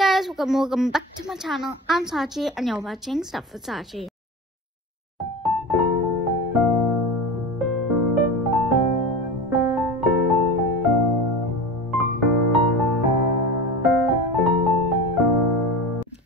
guys, welcome welcome back to my channel. I'm Saachi and you're watching Stuff with Saachi.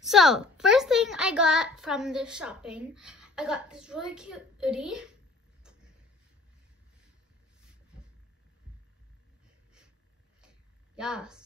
So, first thing I got from this shopping, I got this really cute hoodie. Yes.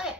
Okay,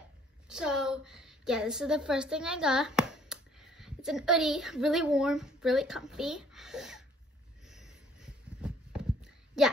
so yeah, this is the first thing I got. It's an hoodie, really warm, really comfy. Yeah,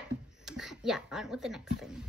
yeah, on with the next thing.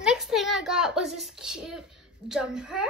Next thing I got was this cute jumper.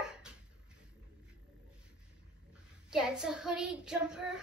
Yeah, it's a hoodie jumper.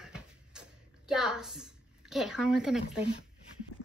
Yes. Okay, on with the next thing.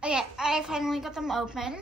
Okay, I finally got them open.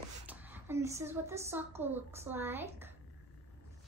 And this is what the sock looks like.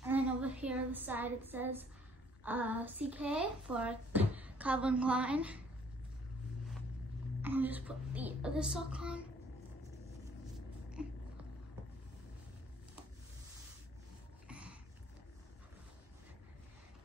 And then over here on the side it says uh, CK for Calvin Klein. I'll just put the other sock on.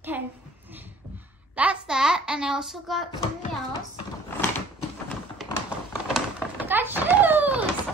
Okay, that's that. And I also got something else. I got shoes!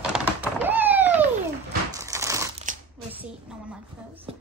Yay! Let's see, no one likes those.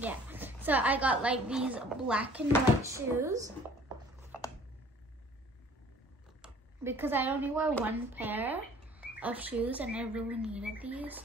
Yeah, so I got like these black and white shoes. Because I only wear one pair of shoes and I really needed these.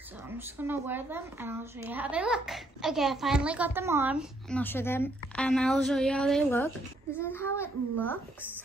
So I'm just gonna wear them and I'll show you how they look. Okay, I finally got them on and I'll show them and I'll show you how they look. This is how it looks.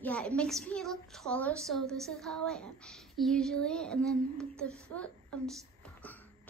Yeah, it makes me look taller, so this is how I am usually. And then with the foot, I'm just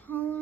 taller.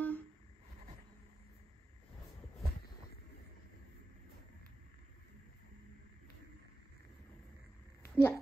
Yeah,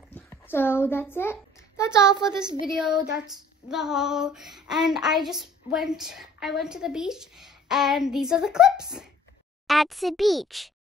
so that's it. That's all for this video. That's the haul and I just went I went to the beach and these are the clips. At the beach.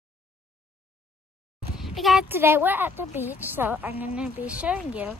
Hey guys, today we're at the beach, so I'm gonna be showing you.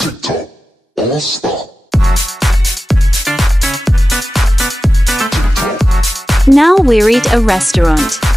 TikTok all stop. Now we're at a restaurant.